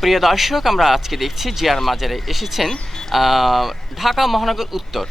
প্রিয় দর্শক আমরা আজকে দেখছি জিয়ার মাজারে এসেছেন ঢাকা মহানগর উত্তর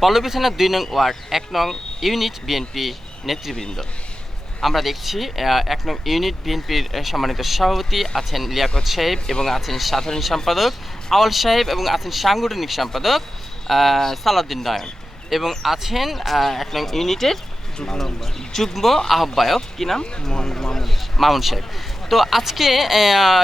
পল্লবী থানার দুই নং ওয়ার্ড এক নং ইউনিট বিএনপি নেতৃবৃন্দ। আমরা দেখছি এক নং ইউনিট বিএনপির সম্মানিত সভাপতি আছেন লিয়াকত সাহেব এবং আছেন সাধারণ সম্পাদক আওয়াল সাহেব এবং আছেন সাংগঠনিক সম্পাদক সালাউদ্দিন নয়ন এবং আছেন এক নং ইউনিটের যুগ্ম আহ্বায়ক। কি নাম? মামুন সাহেব। তো আজকে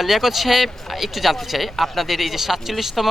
লিয়াকত সাহেব, একটু জানতে চাই, আপনাদের এই যে সাতচল্লিশতম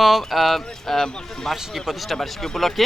বার্ষিকী প্রতিষ্ঠা বার্ষিকী উপলক্ষে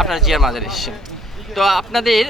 আপনারা জিয়ার মাজারে এসেছেন। তো আপনাদের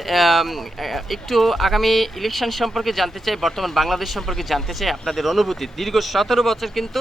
একটু আগামী ইলেকশন সম্পর্কে জানতে চাই, বর্তমান বাংলাদেশ সম্পর্কে জানতে চাই, আপনাদের অনুভূতি। দীর্ঘ সতেরো বছর কিন্তু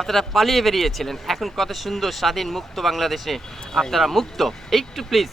আপনারা পালিয়ে বেরিয়েছিলেন। এখন কত সুন্দর স্বাধীন মুক্ত বাংলাদেশে আপনারা মুক্ত। একটু প্লিজ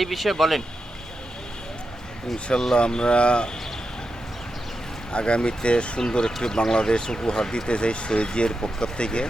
এই বিষয়ে বলেন। ইনশাল্লাহ আমরা আগামীতে সুন্দর একটি বাংলাদেশ উপহার দিতে চাই শহীদের পক্ষ থেকে।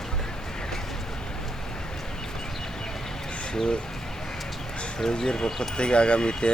শহীদের পক্ষ থেকে আগামীতে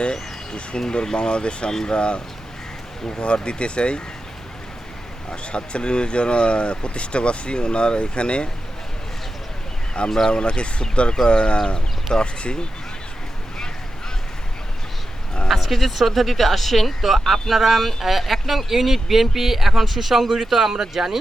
সুন্দর বাংলাদেশ আমরা উপহার দিতে চাই। আর সাতচল্লিশ জন প্রতিষ্ঠাবাসী ওনার এখানে। আমরা ওনাকে সুদ্ধার করতে আসছি। আজকে যে শ্রদ্ধা দিতে আসেন তো আপনারা এক নং ইউনিট বিএনপি এখন সুসংগঠিত আমরা জানি।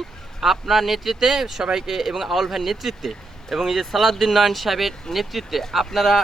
আপনার নেতৃত্বে সবাইকে এবং আউল ভাইয়ের নেতৃত্বে এবং এই যে সালাউদ্দিন নয়ন সাহেবের নেতৃত্বে আপনারা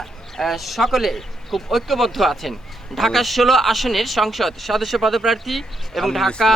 সকলে খুব ঐক্যবদ্ধ আছেন। ঢাকা ষোলো আসনের সংসদ সদস্য পদপ্রার্থী এবং ঢাকা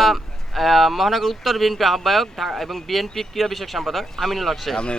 মহানগর উত্তর বিএনপি আহ্বায়ক এবং বিএনপি ক্রীড়া বিষয়ক সম্পাদক আমিনুল হক আমি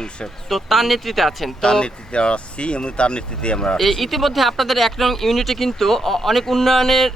তো তার নেতৃত্বে আছেন। তো তার নেতৃত্বে আসছি এবং তার নেতৃত্বে আমরা ইতিমধ্যে আপনাদের এক নং ইউনিটে কিন্তু অনেক উন্নয়নের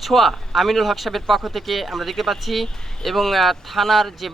ছোঁয়া আমিনুল হক সাহেবের পক্ষ থেকে আমরা দেখতে পাচ্ছি এবং থানার যে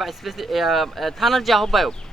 থানার যে আহ্বায়ক আহ,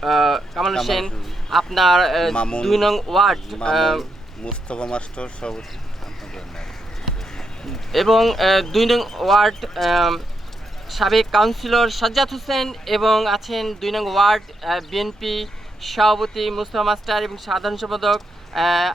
কামাল হোসেন আপনার দুই নং ওয়ার্ড মুস্তফা মাস্টার এবং দুই নং ওয়ার্ড সাবেক কাউন্সিলর সাজ্জাদ হোসেন এবং আছেন দুই নং ওয়ার্ড বিএনপি সভাপতি মুস্তফা মাস্টার এবং সাধারণ সম্পাদক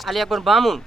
আলী আকবর বামুন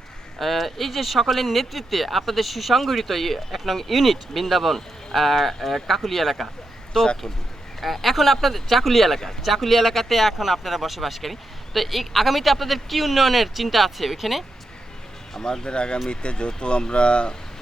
এই যে সকলের নেতৃত্বে আপনাদের সুসংগঠিত এক নং ইউনিট বৃন্দাবন কাকুলি এলাকা। তো এখন আপনাদের চাকুলি এলাকা। চাকুলি এলাকাতে এখন আপনারা বসবাসকারী। তো এই আগামীতে আপনাদের কি উন্নয়নের চিন্তা আছে ওইখানে? আমাদের আগামীতে যেহেতু আমরা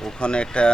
ওখানে একটা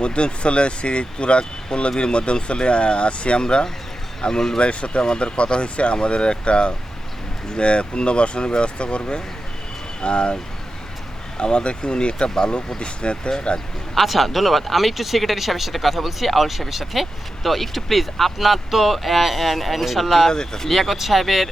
মধ্যমস্থলে শ্রী তুরাক পল্লবীর মধ্যমস্থলে আছি আমরা। আমুল ভাইয়ের সাথে আমাদের কথা হয়েছে আমাদের একটা পুনর্বাসনের ব্যবস্থা করবে। আর আমাদেরকে উনি একটা ভালো প্রতিষ্ঠানেতে রাখবেন। আচ্ছা ধন্যবাদ। আমি একটু সেক্রেটারি সাহেবের সাথে কথা বলছি আউল সাহেবের সাথে। তো একটু প্লিজ আপনার তো ইনশাল্লাহ। লিয়াকত সাহেবের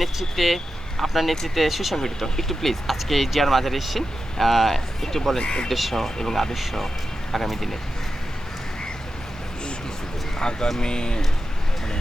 নেতৃত্বে আপনার নেতৃত্বে সুসংগঠিত। একটু প্লিজ আজকে এই জিয়ার মাজারে এসেছেন একটু বলেন উদ্দেশ্য এবং আদর্শ আগামী দিনে? আগামী মানে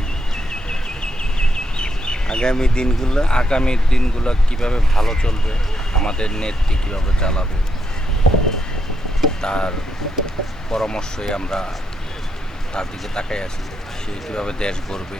আগামী দিনগুলো? আগামী দিনগুলো কীভাবে ভালো চলবে? আমাদের নেত্রী কীভাবে চালাবে? তার পরামর্শই আমরা তার দিকে তাকাই আছি সে কীভাবে দেশ গড়বে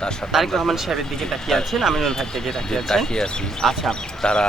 তার সাথে তারেক রহমান সাহেবের দিকে তাকিয়ে আছেন আমিনুল ভাই থেকে তাকিয়ে আছেন। তাকিয়ে আছি। আচ্ছা। তারা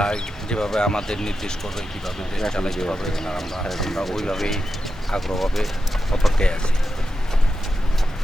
যেভাবে আমাদের নির্দেশ করবে কীভাবে দেশ চালাইতে হবে আমরা আমরা ওইভাবেই আগ্রহভাবে অপেক্ষায় আছি।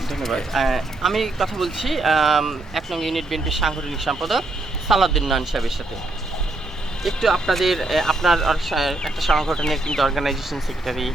ধন্যবাদ। আমি কথা বলছি এক নং ইউনিট বিএনপির সাংগঠনিক সম্পাদক সালাউদ্দিন নয়ন সাহেবের সাথে। একটু আপনাদের আপনার একটা সংগঠনের কিন্তু অর্গানাইজেশন সেক্রেটারি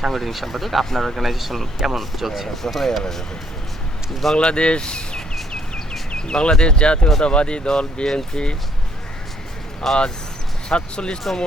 সাংগঠনিক সম্পাদক আপনার অর্গানাইজেশন কেমন চলছে? বাংলাদেশ বাংলাদেশ জাতীয়তাবাদী দল বিএনপি আজ সাতচল্লিশতম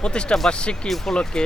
প্রতিষ্ঠা বার্ষিকী উপলক্ষে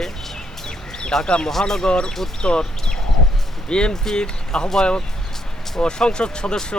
ঢাকা মহানগর উত্তর বিএনপির আহ্বায়ক ও সংসদ সদস্য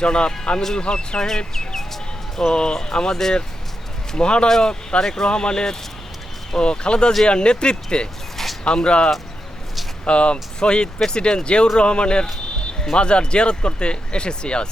জনাব আমিরুল হক সাহেব ও আমাদের মহানায়ক তারেক রহমানের ও খালেদা জিয়ার নেতৃত্বে আমরা শহীদ প্রেসিডেন্ট জিয়াউর রহমানের মাজার জিয়ারত করতে এসেছি আজ।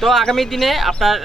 তো আগামী দিনে আপনার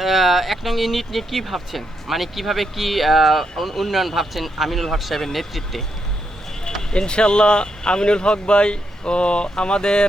এক নং ইউনিট নিয়ে কী ভাবছেন? মানে কীভাবে কি উন্নয়ন ভাবছেন আমিনুল হক সাহেবের নেতৃত্বে? ইনশাল্লাহ আমিনুল হক ভাই ও আমাদের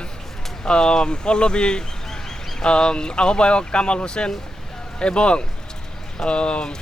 পল্লবী আহ্বায়ক কামাল হোসেন এবং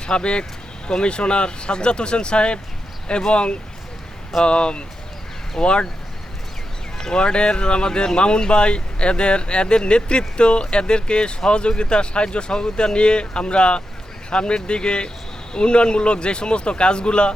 সাবেক কমিশনার সাজ্জাদ হোসেন সাহেব এবং ওয়ার্ড, ওয়ার্ডের আমাদের মামুন ভাই, এদের এদের নেতৃত্ব, এদেরকে সহযোগিতা, সাহায্য সহযোগিতা নিয়ে আমরা সামনের দিকে উন্নয়নমূলক যে সমস্ত কাজগুলা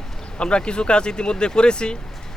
আমরা কিছু কাজ ইতিমধ্যে করেছি।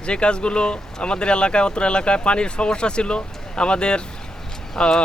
যে কাজগুলো আমাদের এলাকায় অত এলাকায় পানির সমস্যা ছিল, আমাদের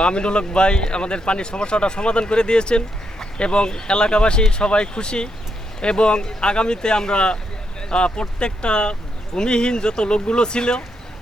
আমিনুল হক ভাই আমাদের পানির সমস্যাটা সমাধান করে দিয়েছেন এবং এলাকাবাসী সবাই খুশি এবং আগামীতে আমরা প্রত্যেকটা ভূমিহীন যত লোকগুলো ছিল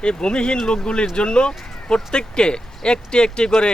এই ভূমিহীন লোকগুলির জন্য প্রত্যেককে একটি একটি করে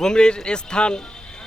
ভূমির স্থান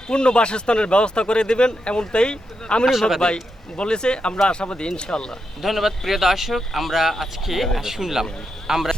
পূর্ণ বাসস্থানের ব্যবস্থা করে দেবেন এমনটাই আমিনুল হক ভাই বলেছে আমরা আশাবাদী ইনশাল্লাহ ধন্যবাদ প্রিয় দর্শক আমরা আজকে শুনলাম। আমরা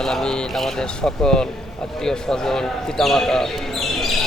আলমিন আমাদের সকল আত্মীয় স্বজন, পিতামাতা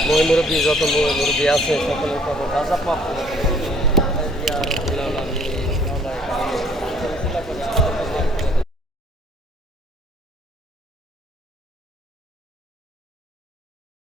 মহি মুরব্বী যত মহি মুরব্বী আছে, সকলের খবর রাজা আলমিন